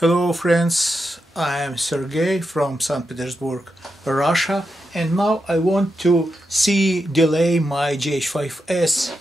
Hello friends, I am Sergey from St. Petersburg, Russia and now I want to see delay my GH5S.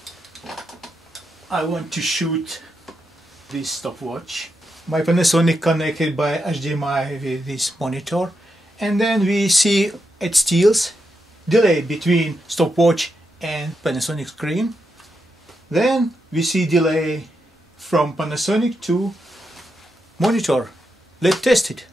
I want to shoot this stopwatch. My Panasonic connected by HDMI with this monitor and then we see it steals delay between stopwatch and Panasonic screen. Then we see delay from Panasonic to monitor. Let's test it.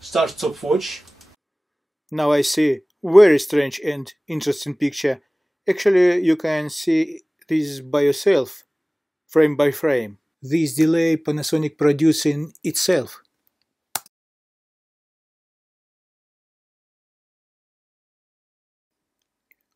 Start stopwatch. Now I see very strange and interesting picture. Actually, you can see this by yourself, frame by frame. This delay Panasonic producing itself.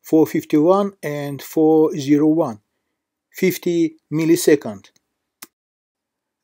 Four fifty one and four zero one, 50 millisecond.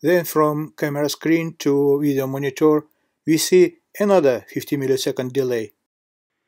Then from camera screen to video monitor, we see another 50 millisecond delay.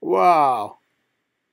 Wow!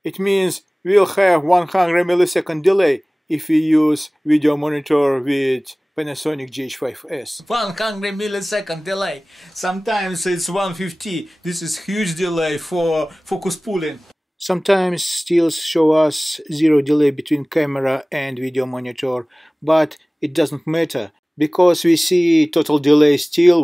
It means we'll have 100 millisecond delay if we use video monitor with Panasonic GH5S. 100 millisecond delay. Sometimes it's 150. This is huge delay for focus pulling. Sometimes stills show us zero delay between camera and video monitor, but it doesn't matter because we see total delay still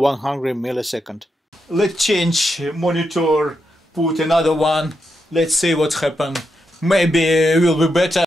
100 millisecond. Let's change monitor, put another one, let's see what happened. Maybe it will be better.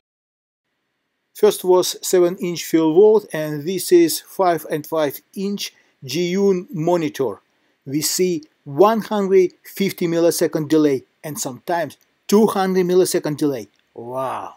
First was 7 inch Feelworld and this is 5 and 5 inch GU monitor. We see 150 millisecond delay and sometimes 200 millisecond delay. Wow,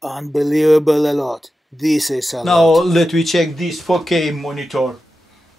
unbelievable a lot. This is a Now lot. let me check this 4K monitor.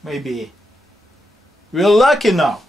Maybe. We're lucky now.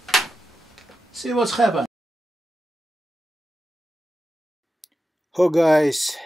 See what's happened. Oh guys,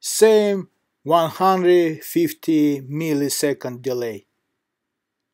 same 150 millisecond delay.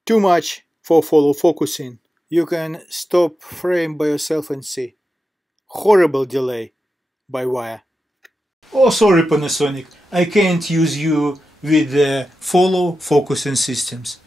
Too much for follow focusing. You can stop frame by yourself and see. Horrible delay by wire. Oh, sorry, Panasonic, I can't use you with the follow focusing systems.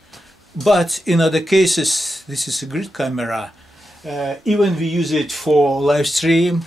But in other cases, this is a great camera. Uh, even we use it for live stream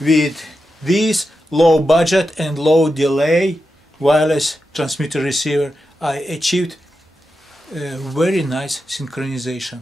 with this low budget and low delay wireless transmitter receiver. I achieved a very nice synchronization.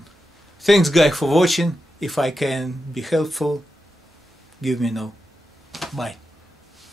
Thanks guys for watching. If I can be helpful, give me a know. Bye.